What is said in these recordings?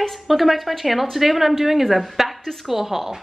guys, welcome back to my channel. Today what I'm doing is a back to school haul.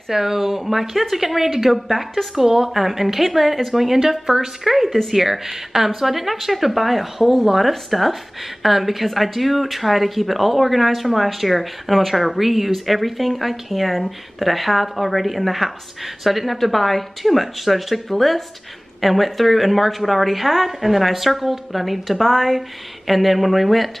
So my kids are getting ready to go back to school um, and Caitlin is going into first grade this year. Um, so I didn't actually have to buy a whole lot of stuff um, because I do try to keep it all organized from last year and I'm gonna try to reuse everything I can that I have already in the house. So I didn't have to buy too much. So I just took the list and went through and marked what I already had and then I circled what I needed to buy and then when we went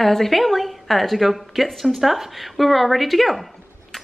as a family uh, to go get some stuff we were all ready to go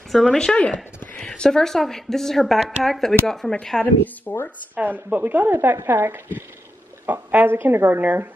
so let me show you so first off, this is her backpack that we got from Academy Sports. Um, but we got a backpack uh, as a kindergartner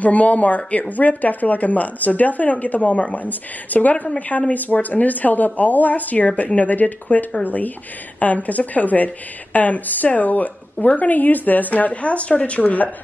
from Walmart. It ripped after like a month. So definitely don't get the Walmart ones. So we got it from Academy Sports and it has held up all last year. But you know, they did quit early um, because of COVID. Um, so we're going to use this. Now it has started to rip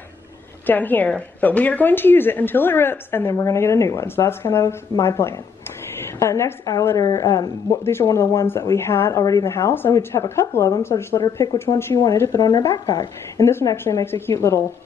down here. But we are going to use it until it rips and then we're going to get a new one. So that's kind of my plan. Uh, next, I let her, um, these are one of the ones that we had already in the house, and we just have a couple of them, so I just let her pick which one she wanted to put on her backpack. And this one actually makes a cute little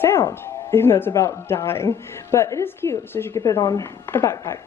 sound, even though it's about dying. But it is cute, so she could put it on her backpack.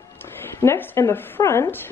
Next, in the front,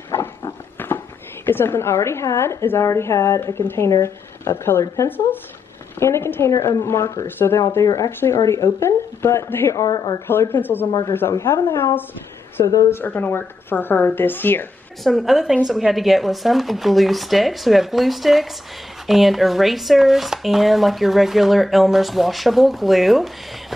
is something I already had, is I already had a container of colored pencils and a container of markers. So they, they are actually already open, but they are our colored pencils and markers that we have in the house so those are gonna work for her this year. Some other things that we had to get was some glue sticks. So we have glue sticks and erasers and like your regular Elmer's washable glue.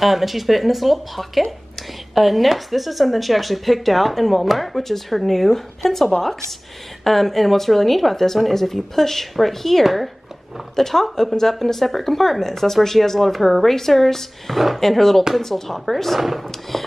Um, and she's put it in this little pocket. Uh, next, this is something she actually picked out in Walmart, which is her new pencil box. Um, and what's really neat about this one is if you push right here, the top opens up in a separate compartment. So that's where she has a lot of her erasers and her little pencil toppers.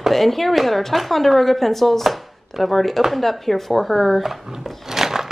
But in here we got our Ticonderoga pencils that I've already opened up here for her.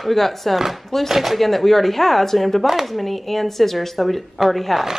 We got some glue sticks again that we already had, so we didn't have to buy as many, and scissors that we already had.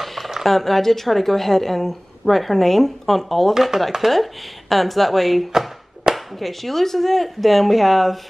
Um, and I did try to go ahead and write her name on all of it that I could. Um, so that way, in case she loses it, then we have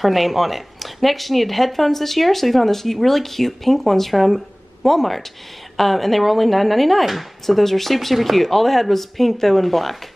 her name on it. Next, she needed headphones this year, so we found this really cute pink ones from Walmart. Um, and they were only $9.99. So those are super, super cute. All they had was pink, though, and black.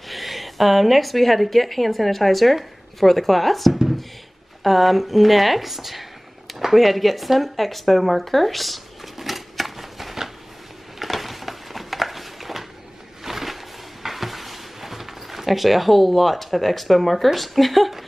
Um, next, we had to get hand sanitizer for the class. Um, next, we had to get some expo markers. Actually, a whole lot of expo markers.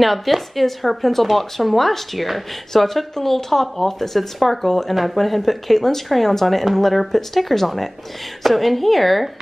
Now this is her pencil box from last year. So I took the little top off that said sparkle and I went ahead and put Caitlin's crayons on it and let her put stickers on it. So in here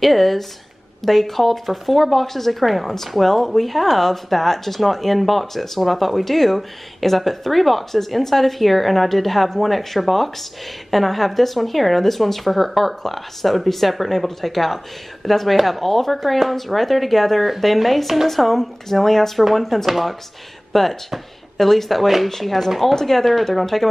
is they called for four boxes of crayons. Well, we have that, just not in boxes. So what I thought we'd do is I put three boxes inside of here and I did have one extra box and I have this one here. Now this one's for her art class. That would be separate and able to take out. But that's why I have all of her crayons right there together. They may send this home because they only asked for one pencil box, but at least that way she has them all together. They're gonna take them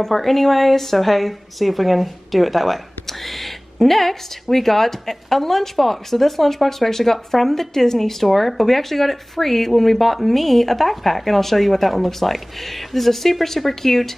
apart anyways. So hey, see if we can do it that way. Next, we got a lunchbox. So this lunchbox we actually got from the Disney store, but we actually got it free when we bought me a backpack, and I'll show you what that one looks like. This is a super, super cute,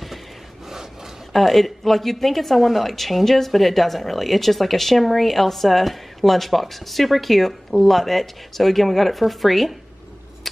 uh, it like you'd think it's the one that like changes, but it doesn't really. It's just like a shimmery Elsa lunchbox. Super cute, love it. So again, we got it for free.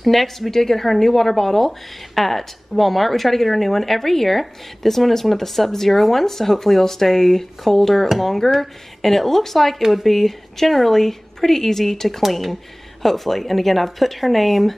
Next, we did get her a new water bottle at Walmart. We try to get her a new one every year. This one is one of the Sub-Zero ones, so hopefully it'll stay colder longer. And it looks like it would be generally pretty easy to clean, hopefully. And again, I've put her name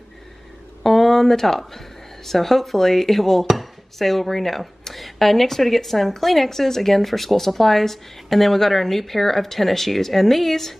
on the top. So hopefully it will say what we know. Uh, next, we to get some Kleenexes, again for school supplies. And then we got our new pair of tennis shoes. And these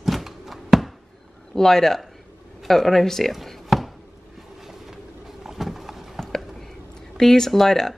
light up. Oh, I don't know if you see it. These light up.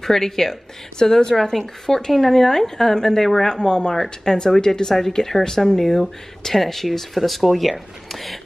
Pretty cute. So those are, I think, $14.99, um, and they were at Walmart. And so we did decide to get her some new tennis shoes for the school year.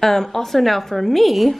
Um, also now for me,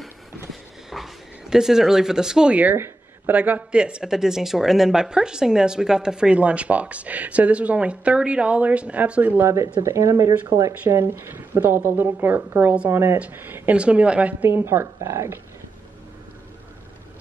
this isn't really for the school year, but I got this at the Disney store. And then by purchasing this, we got the free lunch box. So this was only $30 and I absolutely love it. It's the Animators collection with all the little girls on it. And it's gonna be like my theme park bag.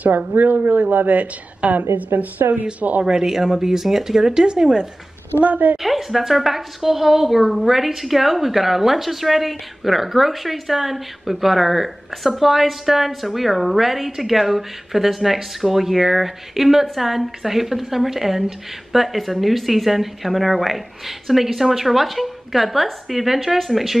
So I really, really love it. Um, it's been so useful already and I'm gonna be using it to go to Disney with. Love it. Okay, so that's our back to school haul. We're ready to go. We've got our lunches ready. We've got our groceries done. We've got our supplies done. So we are ready to go for this next school year. Even though it's sad because I hate for the summer to end, but it's a new season coming our way. So thank you so much for watching. God bless, be adventurous, and make sure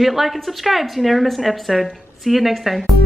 you hit like and subscribe so you never miss an episode. See you next time.